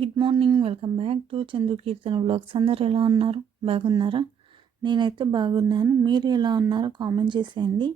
Good morning. Welcome back to Chandu Keerthana blogs. అందరు ఎలా ఉన్నారు? బాగున్నారా? నేనైతే బాగున్నాను. మీరు ఎలా ఉన్నారో కామెంట్ చేసేయండి.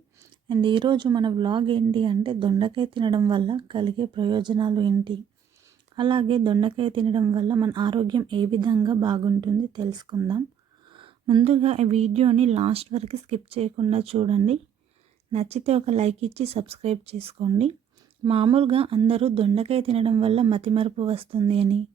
అండ్ ఈరోజు మన బ్లాగ్ ఏంటి అంటే దొండకాయ తినడం వల్ల కలిగే ప్రయోజనాలు ఏంటి? అలాగే దొండకాయ తినడం వల్ల మన ఆరోగ్యం ఏ విధంగా బాగుంటుంది తెలుసుకుందాం. ముందుగా ఈ వీడియోని లాస్ట్ వరకు స్కిప్ చేయకుండా చూడండి. నచ్చితే ఒక లైక్ ఇచ్చి సబ్స్క్రైబ్ చేసుకోండి. మామూలుగా అందరూ దొండకాయ తినడం వల్ల మతిమరుపు వస్తుంది అని.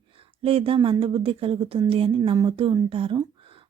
లేదా మందబుద్ధి కలుగుతుంది అని నమ్ముతూ ఉంటారు.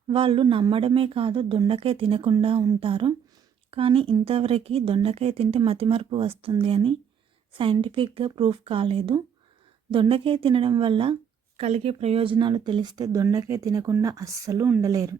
వాళ్ళు నమ్మడమే కాదు దొండకాయ తినకుండా ఉంటారు. కానీ ఇంతవరకు దొండకాయ తింటే మతిమరుపు వస్తుంది అని సైంటిఫిక్గా ప్రూఫ్ కాలేదు. దొండకాయ తినడం వల్ల కలిగే ప్రయోజనాలు తెలిస్తే దొండకాయ తినకుండా అస్సలు ఉండలేరు.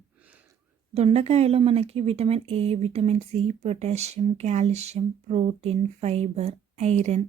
దొండకాయలో మనకి vitamin A vitamin C potassium calcium protein fibre iron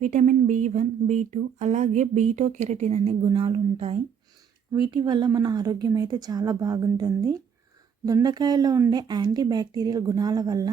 vitamin B one B two అలాగే బీటో కెరటిన్ అనే గుణాలు ఉంటాయి వీటి వల్ల మన ఆరోగ్యం అయితే చాలా బాగుంటుంది. దొండకాయలో ఉండే యాంటీ బ్యాక్టీరియల్ గుణాల వల్ల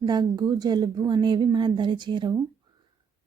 దగ్గు జలుబు అనేవి మన దరి చేరవు.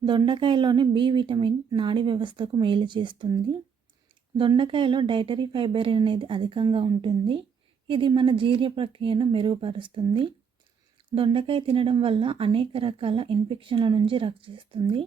దొండకాయలోని బి విటమిన్ నాడి వ్యవస్థకు మేలు చేస్తుంది. దొండకాయలో డైటరీ ఫైబర్ అనేది అధికంగా ఉంటుంది. ఇది మన జీర్య ప్రక్రియను మెరుగుపరుస్తుంది. దొండకాయ తినడం వల్ల అనేక రకాల ఇన్ఫెక్షన్ల నుంచి రక్షిస్తుంది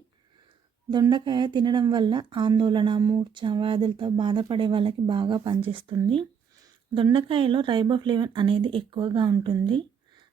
దొండకాయ తినడం వల్ల ఆందోళన మూర్ఛ వ్యాధులతో బాధపడే వాళ్ళకి బాగా పనిచేస్తుంది. దొండకాయలో రైబోఫ్లేవన్ అనేది ఎక్కువగా ఉంటుంది.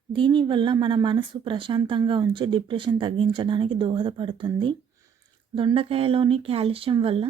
దీనివల్ల మన మనసు ప్రశాంతంగా ఉంచి డిప్రెషన్ తగ్గించడానికి దోహదపడుతుంది. దొండకాయలోని కాల్షియం వల్ల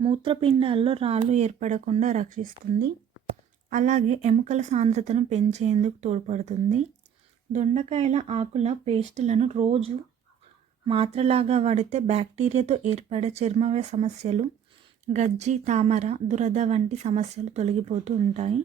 మూత్రపిండాల్లో రాళ్ళు ఏర్పడకుండా రక్షిస్తుంది. అలాగే ఎముకల సాంద్రతను పెంచేందుకు తోడ్పడుతుంది. దొండకాయల ఆకుల పేస్టులను రోజు మాత్రలాగా వాడితే బ్యాక్టీరియాతో ఏర్పడే చర్మవ్య సమస్యలు గజ్జి తామర దురద వంటి సమస్యలు తొలగిపోతూ ఉంటాయి.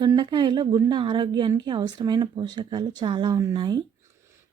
దొండకాయలో గుండె ఆరోగ్యానికి అవసరమైన పోషకాలు చాలా ఉన్నాయి.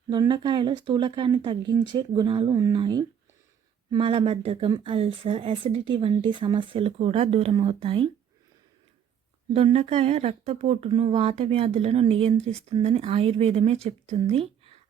దొండకాయలో స్థూలకాన్ని తగ్గించే గుణాలు ఉన్నాయి. మలబద్ధకం అల్సర్ అసిడిటీ వంటి సమస్యలు కూడా దూరం అవుతాయి దొండకాయ రక్తపోటును వాత వ్యాధులను నియంత్రిస్తుందని ఆయుర్వేదమే చెప్తుంది.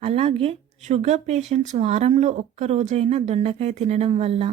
అలాగే షుగర్ పేషెంట్స్ వారంలో ఒక్క రోజైనా దొండకాయ తినడం వల్ల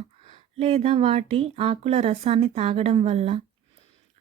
లేదా వాటి ఆకుల రసాన్ని తాగడం వల్ల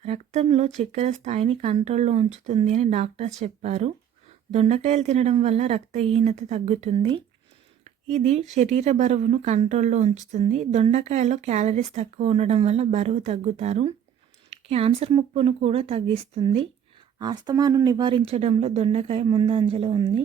రక్తంలో చక్కెర స్థాయిని కంట్రోల్లో ఉంచుతుంది అని డాక్టర్స్ చెప్పారు. దొండకాయలు తినడం వల్ల రక్తహీనత తగ్గుతుంది. ఇది శరీర బరువును కంట్రోల్లో ఉంచుతుంది. దొండకాయలో క్యాలరీస్ తక్కువ ఉండడం వల్ల బరువు తగ్గుతారు. క్యాన్సర్ ముప్పును కూడా తగ్గిస్తుంది. ఆస్తమాను నివారించడంలో దొండకాయ ముందంజలో ఉంది.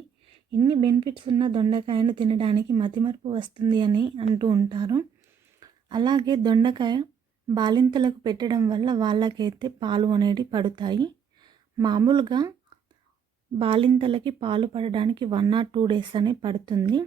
ఇన్ని బెనిఫిట్స్ ఉన్న దొండకాయను తినడానికి మతిమరుపు వస్తుంది అని అంటూ ఉంటారు. అలాగే దొండకాయ బాలింతలకు పెట్టడం వల్ల వాళ్ళకైతే పాలు అనేవి పడుతాయి. మామూలుగా బాలింతలకి పాలు పడడానికి వన్ ఆర్ టూ డేస్ అనే పడుతుంది.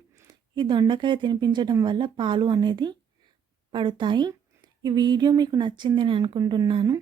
ఈ దొండకాయ తినిపించడం వల్ల పాలు అనేది పడతాయి. ఈ వీడియో మీకు నచ్చిందని అనుకుంటున్నాను.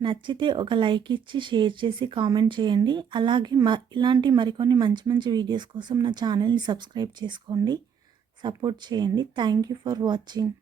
నచ్చితే ఒక లైక్ ఇచ్చి షేర్ చేసి కామెంట్ చేయండి. అలాగే మ ఇలాంటి మరికొన్ని మంచి మంచి వీడియోస్ కోసం నా ఛానల్ని సబ్స్క్రైబ్ చేసుకోండి. సపోర్ట్ చేయండి. Thank you for watching.